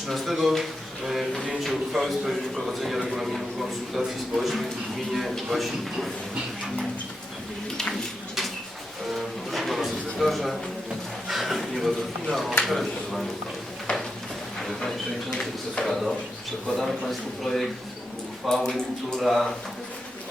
13 e, podjęcie uchwały w sprawie wprowadzenia regulaminu konsultacji społecznych w gminie Wasilków. E, Proszę pana sekretarza Zbigniewa Dolfina o charakteryzowanie uchwały. Panie Przewodniczący, Rado, przedkładamy Państwu projekt uchwały, która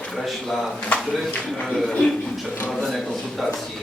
określa tryb e, przeprowadzenia konsultacji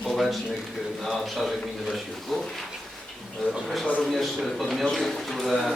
społecznych na obszarze gminy Wasilków. E, Określa również podmioty, które e,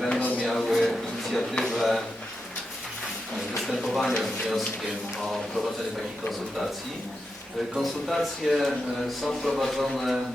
będą miały inicjatywę e, występowania z wnioskiem o prowadzenie takich konsultacji. Konsultacje są prowadzone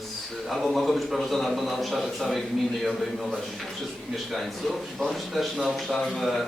z, albo mogą być prowadzone albo na obszarze całej gminy i obejmować wszystkich mieszkańców, bądź też na obszarze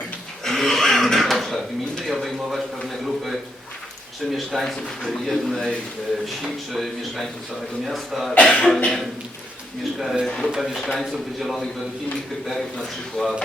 niż obszar gminy i obejmować pewne grupy czy mieszkańców jednej wsi, czy mieszkańców całego miasta, mieszka grupę mieszkańców wydzielonych według innych kryteriów, na przykład e,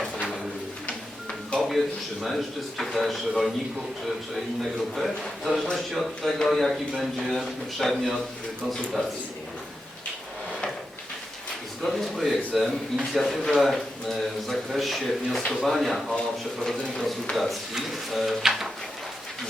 kobiet, czy mężczyzn, czy też rolników, czy, czy inne grupy, w zależności od tego, jaki będzie przedmiot konsultacji. Zgodnie z projektem inicjatywę e, w zakresie wnioskowania o przeprowadzenie konsultacji e,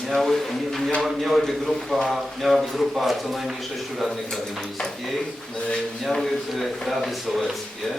miały, mia- miała, miałaby grupa, miałaby grupa co najmniej sześciu radnych Rady Miejskiej, e, miałyby rady sołeckie,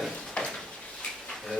e,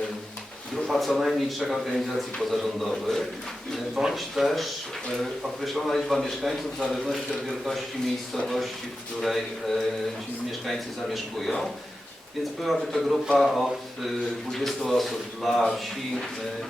grupa co najmniej trzech organizacji pozarządowych, e, bądź też określona liczba mieszkańców w zależności od wielkości miejscowości, w której ci mieszkańcy zamieszkują. Więc byłaby to grupa od y, 20 osób dla wsi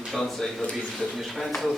liczącej do 500 mieszkańców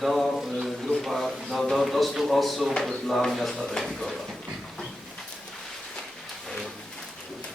do, y, grupa, do, do, do 100 osób dla miasta Rejnikowa.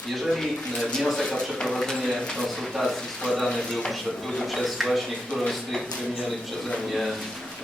Jeżeli y, wniosek o przeprowadzenie konsultacji składany był, byłby przez właśnie którąś z tych wymienionych przeze mnie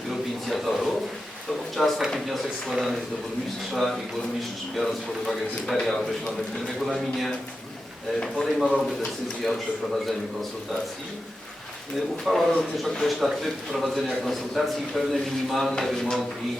grup inicjatorów, to wówczas taki wniosek składany jest do burmistrza i burmistrz, biorąc pod uwagę kryteria określone w tym regulaminie, e, podejmowałby decyzję o przeprowadzeniu konsultacji. E, Uchwała również określa tryb prowadzenia konsultacji i pewne minimalne wymogi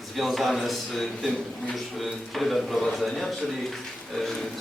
e, związane z tym już e, trybem prowadzenia, czyli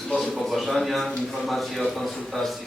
sposób ogłaszania informacji o konsultacji,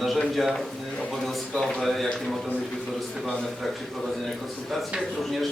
narzędzia obowiązkowe, jakie mogą być wykorzystywane w trakcie prowadzenia konsultacji, jak również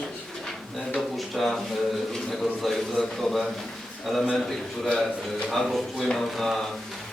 dopuszcza różnego rodzaju dodatkowe elementy, które albo wpłyną na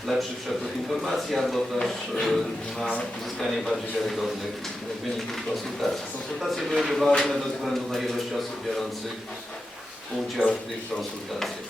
lepszy przepływ informacji, albo też e, na uzyskanie bardziej wiarygodnych wyników konsultacji. Konsultacje byłyby ważne ze względu na ilość osób biorących udział w tych konsultacjach.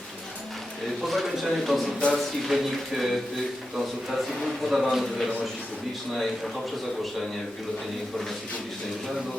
Y, Po zakończeniu konsultacji wynik y, tych konsultacji był podawany do wiadomości publicznej poprzez ogłoszenie w Biuletynie Informacji Publicznej Urzędu,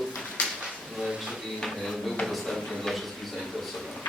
czyli byłby dostępny dla wszystkich zainteresowanych.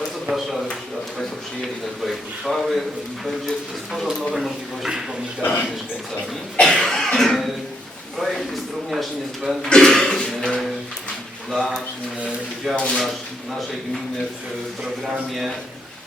Bardzo proszę, aby Państwo przyjęli ten projekt uchwały. Będzie stworzą nowe możliwości komunikacji z mieszkańcami. Y, Projekt jest również niezbędny y, dla y, udziału nasz, naszej gminy w programie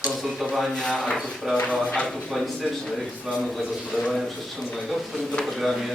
konsultowania aktów prawa, aktów planistycznych, planu zagospodarowania przestrzennego, w którym to programie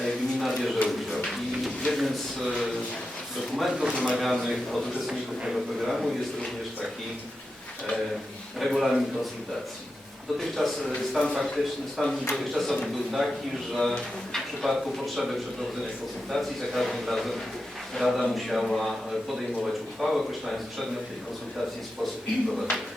e, gmina bierze udział. I jednym z e, dokumentów wymaganych od uczestników tego programu jest również taki e, regulamin konsultacji. Dotychczas e, stan faktyczny, stan dotychczasowy był taki, że w przypadku potrzeby przeprowadzenia konsultacji za każdym razem Rada musiała e, podejmować uchwałę, określając przedmiot tej konsultacji i sposób ich prowadzenia.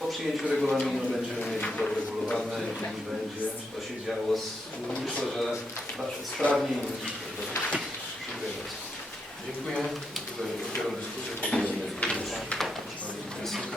Po przyjęciu regulaminu będziemy mieli to uregulowane i będzie to się działo, z, myślę, że sprawniej niż dotychczas. Dziękuję bardzo. Dziękuję. Tutaj otwieram dyskusję.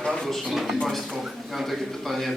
Rado, Szanowni Państwo, mam takie pytanie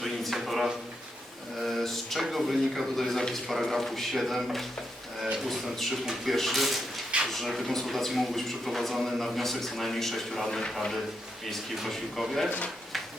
do inicjatora. E, Z czego wynika tutaj zapis paragrafu 7 e, ustęp 3 punkt pierwszy, że te konsultacje mogą być przeprowadzane na wniosek co najmniej sześciu radnych Rady Miejskiej w Wasilkowie?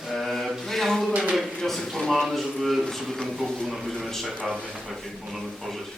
E, No ja mam tutaj taki wniosek formalny, żeby, żeby ten klub był na poziomie trzech radnych, tak jak możemy tworzyć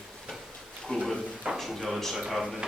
kluby przy udziale trzech radnych.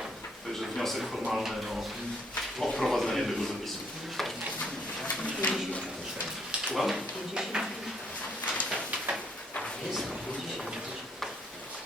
Także wniosek formalny o, o wprowadzenie tego zapisu. Słucham?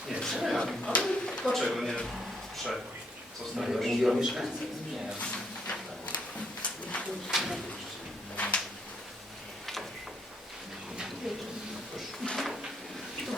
Nie, nie, ale dlaczego nie prze? Co stajesz? Mówią mieszkańcy? Nie.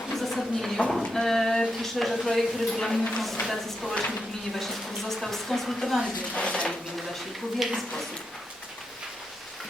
W uzasadnieniu e, pisze, że projekt regulaminu konsultacji społecznych w gminie Waśniewskiej został skonsultowany z mieszkańcami gminy Wasilków. W jaki sposób?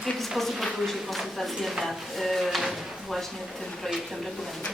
W jaki sposób odbyły się konsultacje nad e, właśnie tym projektem regulaminu?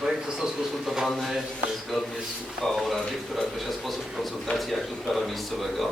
Projekt został skonsultowany e, zgodnie z uchwałą Rady, która określa sposób konsultacji aktów prawa miejscowego.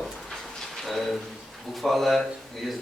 E, W uchwale jest,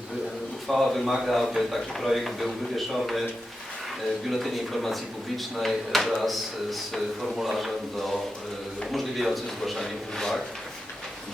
uchwała wymaga, aby taki projekt był wywieszony w Biuletynie Informacji Publicznej wraz z formularzem do, e, umożliwiającym zgłaszanie uwag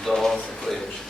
do projektu.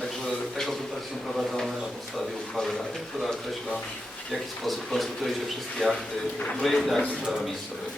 Także te konsultacje są prowadzone na podstawie uchwały Rady, która określa w jaki sposób konsultuje się wszystkie akty, projekty aktów prawa miejscowego.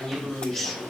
Panie Burmistrzu,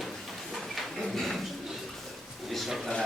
Wysoka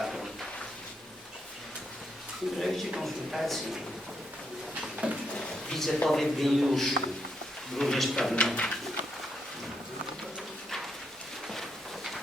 w tym projekcie konsultacji widzę powiek geniuszy, również prawnego.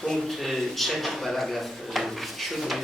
Punkt y, trzeci, paragraf y, siódmy,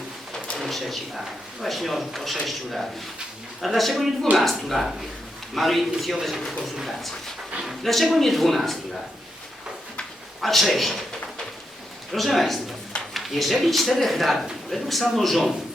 punkt trzeci A. Właśnie o, o sześciu radnych. A dlaczego nie dwunastu radnych? Mamy inicjować tę konsultację. Dlaczego nie dwunastu radnych? a sześć. Proszę Państwa, jeżeli czterech radnych według samorządu,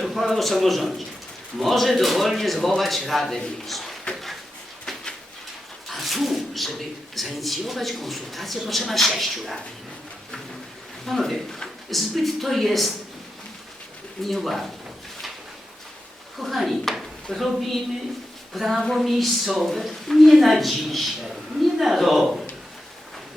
uchwały o samorządzie, może dowolnie zwołać Radę Miejską, a tu, żeby zainicjować konsultację, potrzeba sześciu radnych. Panowie, zbyt to jest nieładne. Kochani, robimy prawo miejscowe nie na dzisiaj, nie na rok.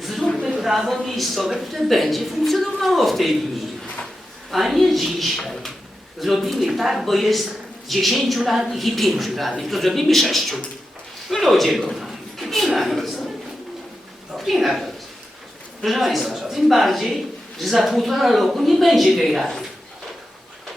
Zróbmy prawo miejscowe, które będzie funkcjonowało w tej gminie, a nie dzisiaj. Zrobimy tak, bo jest 10 radnych i 5 radnych, to zrobimy 6. Ludzie kochani, to jest. Gmina to jest. Proszę Państwa, tym bardziej, że za półtora roku nie będzie tej rady.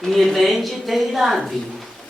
Nie będzie tej rady.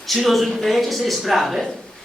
Czy rozumiecie sobie sprawę,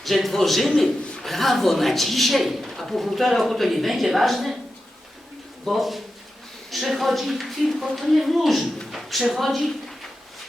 że tworzymy prawo na dzisiaj, a po półtora roku to nie będzie ważne? bo przechodzi tylko, to nie różny, przechodzi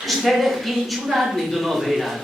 czterech, pięciu radnych do nowej rady,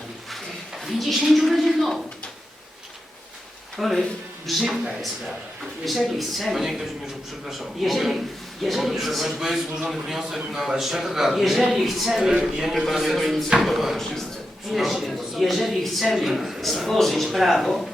a nie dziesięciu będzie nowych. Ale brzydka jest sprawa. Jeżeli chcemy, Panie Kazimierzu, przepraszam. jeżeli, jeżeli, przerwać, bo jest złożony wniosek na trzech radnych. jeżeli chcemy, Nie Pytanie do inicjatora. jeżeli, jeżeli chcemy stworzyć prawo,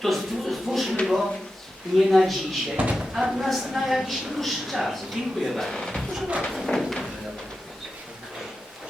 to stwór- stwórzmy go nie na dzisiaj, a na, na jakiś dłuższy czas. Dziękuję bardzo. Proszę bardzo.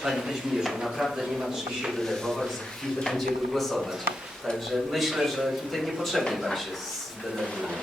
Panie Kazimierzu, naprawdę nie ma czym się denerwować, za chwilę będziemy głosować. Także myślę, że tutaj niepotrzebnie Pan się zdenerwuje.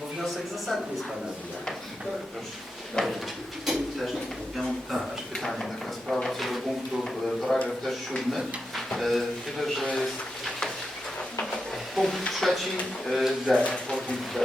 Bo wniosek zasadny jest Pana wina. Też ja mam znaczy pytanie, taka sprawa co do punktu, e, paragraf też siódmy, e, tyle, że jest punkt trzeci e, D, podpunkt D.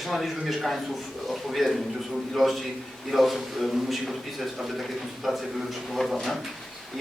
Określona liczby mieszkańców odpowiednich, to są ilości, ile osób e, musi podpisać, aby takie konsultacje były przeprowadzone.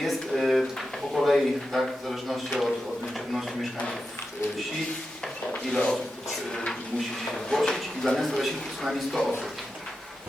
Jest e, po kolei, tak, w zależności od, od liczebności mieszkańców e, wsi, ile osób musi się zgłosić i dla miasta Leśników co najmniej 100 osób.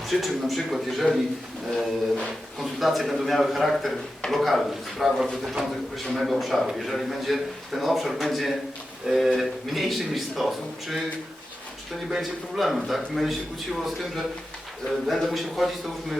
Przy czym na przykład, jeżeli konsultacje będą miały charakter lokalny w sprawach dotyczących określonego obszaru, jeżeli będzie, ten obszar będzie mniejszy niż 100 osób, czy to nie będzie problemem, tak? Będzie się kłóciło z tym, że e, będę musiał chodzić, to już my,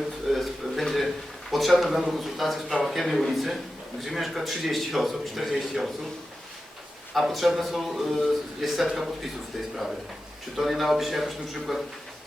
e, będzie potrzebne będą konsultacje w sprawach jednej ulicy, gdzie mieszka 30 osób, 40 osób, a potrzebne są, e, jest setka podpisów w tej sprawie. Czy to nie dałoby się jakoś na przykład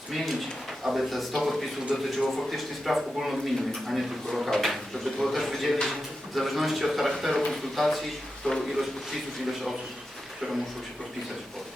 zmienić, aby te 100 podpisów dotyczyło faktycznie spraw ogólnogminnych, a nie tylko lokalnych, żeby to też wydzielić w zależności od charakteru konsultacji, to ilość podpisów, ilość osób, które muszą się podpisać pod.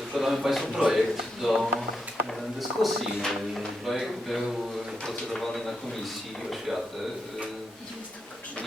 Przedkładamy Państwu projekt do e, dyskusji. E, Projekt był procedowany na Komisji Oświaty. E,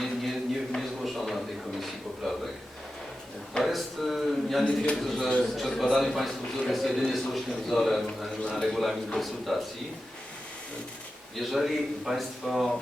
Nie, nie, nie, nie zgłoszono na tej komisji poprawek. To jest, e, ja nie twierdzę, że przedkładany Państwu wzór jest jedynie słusznym wzorem e, na regulamin konsultacji. Jeżeli Państwo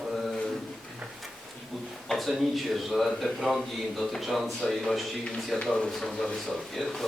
e, ocenicie, że te progi dotyczące ilości inicjatorów są za wysokie, to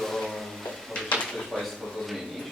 możecie przecież Państwo to zmienić.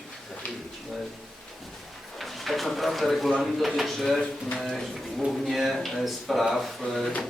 Tak naprawdę regulamin dotyczy e, głównie e, spraw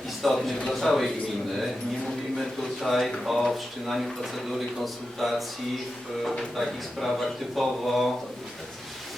e, istotnych dla całej gminy. Nie mówimy tutaj o wszczynaniu procedury konsultacji w takich sprawach typowo,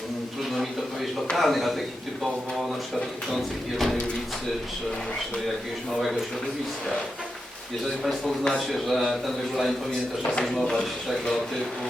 mm, trudno mi to powiedzieć lokalnych, ale takich typowo na przykład dotyczących jednej ulicy czy, czy jakiegoś małego środowiska. Jeżeli Państwo uznacie, że ten regulamin powinien też obejmować tego typu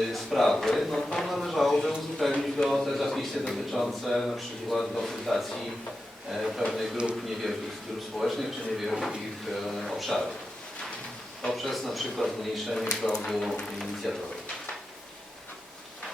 y, sprawy, no to należałoby uzupełnić go te zapisy dotyczące na przykład konsultacji e, pewnych grup niewielkich grup społecznych czy niewielkich e, obszarów. Poprzez na przykład zmniejszenie progu inicjatorów.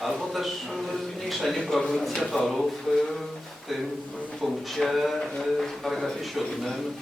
Albo też e, zmniejszenie progu inicjatorów w tym punkcie, w paragrafie siódmym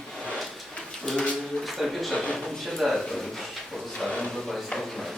w wstępie trzecim punkcie D. To już pozostawiam do Państwa uznania.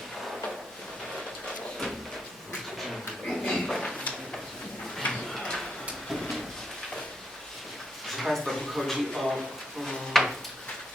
Proszę Państwa, tu chodzi o mm,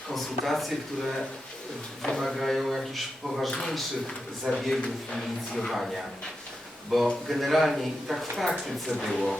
konsultacje, które wymagają jakichś poważniejszych zabiegów i inicjowania. Bo generalnie i tak w praktyce było,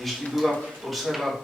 jeśli była potrzeba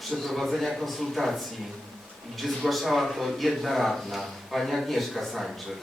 przeprowadzenia konsultacji, gdzie zgłaszała to jedna radna, pani Agnieszka Sańczyk,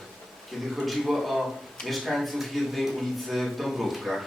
kiedy chodziło o mieszkańców jednej ulicy w Dąbrówkach,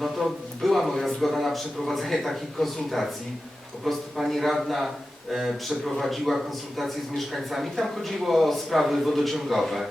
no to była moja zgoda na przeprowadzenie takich konsultacji. Po prostu pani radna e, przeprowadziła konsultacje z mieszkańcami. Tam chodziło o sprawy wodociągowe.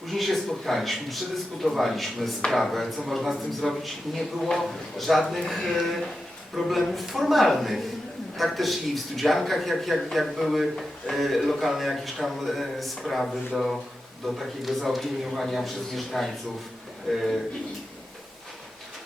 Później się spotkaliśmy, przedyskutowaliśmy sprawę, co można z tym zrobić. Nie było żadnych e, problemów formalnych. Tak też i w studziankach, jak, jak, jak były e, lokalne jakieś tam e, sprawy do, do takiego zaopiniowania przez mieszkańców. E,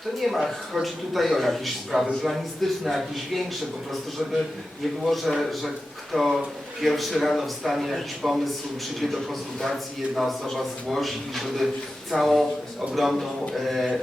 to nie ma, chodzi tutaj o jakieś sprawy planistyczne, jakieś większe, po prostu, żeby nie było, że, że kto pierwszy rano wstanie, jakiś pomysł, przyjdzie do konsultacji, jedna osoba zgłosi, żeby całą ogromną e, e,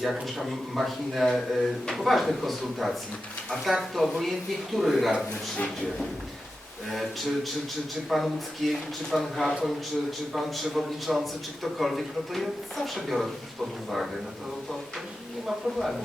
jakąś tam machinę e, poważnych konsultacji. A tak to obojętnie, który radny przyjdzie. E, Czy, czy, czy, czy pan Łódzkiewicz, czy pan Gapoń, czy, czy pan przewodniczący, czy ktokolwiek, no to ja zawsze biorę pod uwagę, no to, to, to nie ma problemu.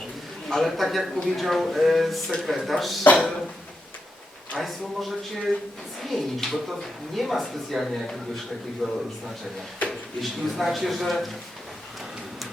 Ale tak jak powiedział e, sekretarz, e, Państwo możecie zmienić, bo to nie ma specjalnie jakiegoś takiego znaczenia. Jeśli uznacie, że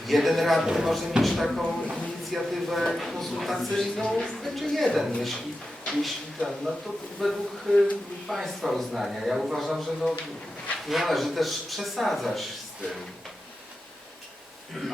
jeden radny może mieć taką inicjatywę konsultacyjną, będzie jeden. Jeśli, jeśli ten, no to według y, Państwa uznania. Ja uważam, że no, nie należy też przesadzać z tym.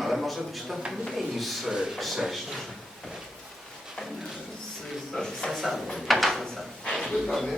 Ale może być to mniej niż e, sześć. Zasadne, zasadne. Pytanie.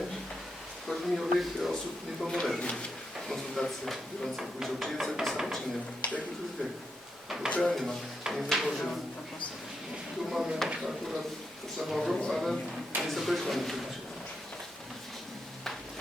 Chodzi mi o wiek osób niepełnoletnich w konsultacji biorących udział. Czy jest zapisane, czy nie? Jaki to jest wiek? Ja nie mam. Nie założyłem. Tu mamy akurat podstawową, ale nie jest określony.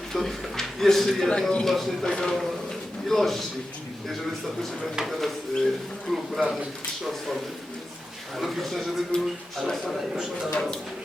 I to jeszcze jedno odnośnie tego ilości. Jeżeli statucie będzie teraz y, klub radnych trzy osoby, logiczne, żeby były trzy Ale ale już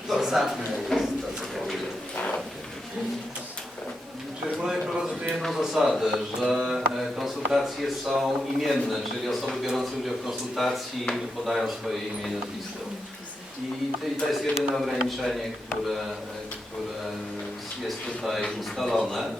to zasadne jest to, co powiedział. Czyli Regulamin wprowadza tu jedną zasadę, że e, konsultacje są imienne, czyli osoby biorące udział w konsultacji podają swoje imię i nazwisko. I i to jest jedyne ograniczenie, które, e, które jest tutaj ustalone.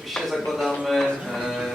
Oczywiście zakładamy e,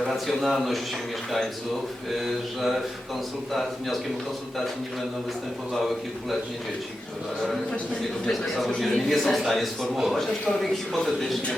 racjonalność mieszkańców, e, że w konsultacji, wnioskiem o konsultacji nie będą występowały kilkuletnie dzieci, które takiego wniosku samodzielnie nie są w stanie sformułować, aczkolwiek hipotetycznie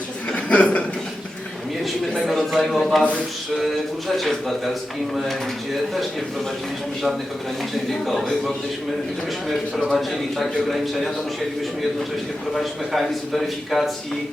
Mieliśmy tego rodzaju obawy przy budżecie obywatelskim, e, gdzie też nie wprowadziliśmy żadnych ograniczeń wiekowych, bo gdybyśmy, gdybyśmy wprowadzili takie ograniczenia, to musielibyśmy jednocześnie wprowadzić mechanizm weryfikacji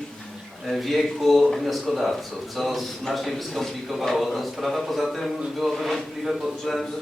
wieku wnioskodawców, co znacznie by skomplikowało tę sprawę. Poza tym byłoby wątpliwe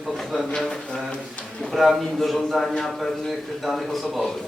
pod względem, e, uprawnień do żądania pewnych danych osobowych,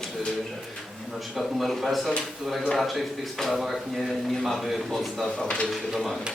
na przykład numeru PESEL, którego raczej w tych sprawach nie, nie mamy podstaw, aby się domagać.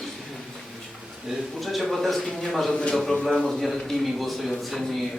Y, W budżecie obywatelskim nie ma żadnego problemu z nieletnimi głosującymi,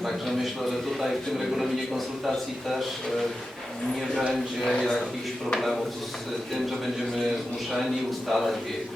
e, także myślę, że tutaj w tym regulaminie konsultacji też e, nie będzie jakichś problemów z tym, że będziemy zmuszeni ustalać wiek.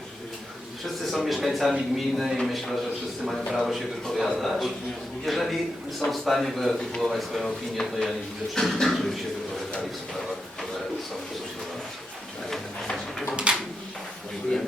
Wszyscy są mieszkańcami gminy i myślę, że wszyscy mają prawo się wypowiadać. Jeżeli są w stanie wyartykułować swoją opinię, to ja nie widzę przeszkód, żeby się wypowiadali w sprawach, które są stosowane. Dziękuję.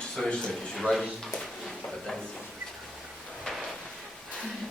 Czy są jeszcze jakieś uwagi?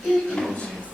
Emocje?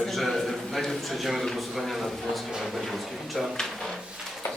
Także najpierw przejdziemy do głosowania nad wnioskiem Alberta Łuskiewicza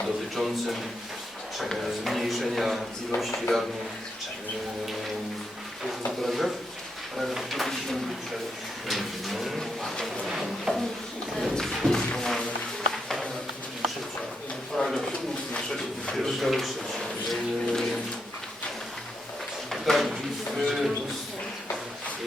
dotyczącym e, zmniejszenia ilości radnych. Co jest za paragraf? Paragraf 50. Paragraf 7 ustęp 3 punkt pierwszy. Rozdział trzeci. Tak, i w,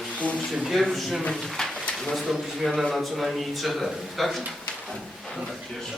w punkcie pierwszym nastąpi zmiana na co najmniej trzech radnych, tak? Pierwszy.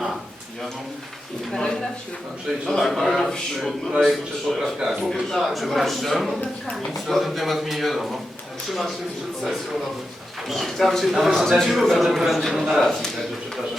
A, ja mam... Paragraf siódmy. Przejdźmy No tak, do paragraf siódmy. projekt przed poprawkami. Tak, Przepraszam, nic na ten temat mi nie wiadomo. Trzymać się przed sesją nawet. Chciałem się powiedzieć, zdanie że wygląda będzie także przepraszam.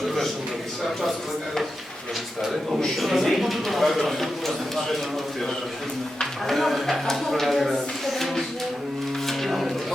Przepraszam, Chciałem czasu zabiorę. proszę stary. Paragraf 7 ustęp 3 punkt pierwszy. Paragraf. Paragraf trzeci. A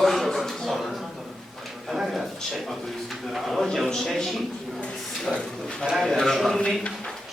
jest litera A. Rozdział trzeci, Tak. paragraf siódmy,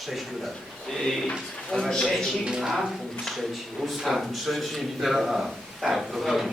Sześciu radnych. yy, punkt trzeci, a Punkt trzeci. Ustęp trzeci, litera A. tak, Dokładnie.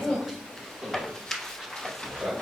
Tak.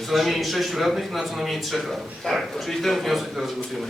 Yy, Co najmniej sześciu radnych na co najmniej trzech radnych. tak. Czyli ten wniosek teraz głosujemy.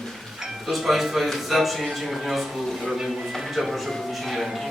Kto z Państwa jest za przyjęciem wniosku radnego Wójcikowicza? Proszę o podniesienie ręki.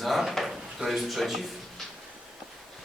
Za. Kto jest przeciw?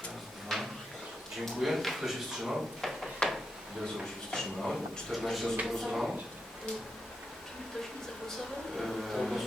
Raz. Dziękuję. Kto się wstrzymał? Dwie osoby się wstrzymały. 14 osób głosowało.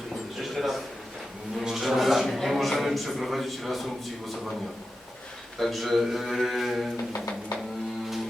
Eee, Jeszcze raz. nie możemy, nie możemy przeprowadzić reasumpcji głosowania. Także yy,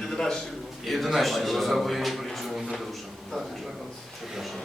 11. 11 głosów, bo ja nie policzyłem Tadeusza. Tak, na końcu. Przepraszam.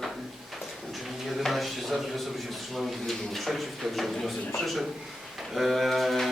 Lepiej. Czyli 11 za, dwie osoby się wstrzymały, gdy było przeciw, także 呃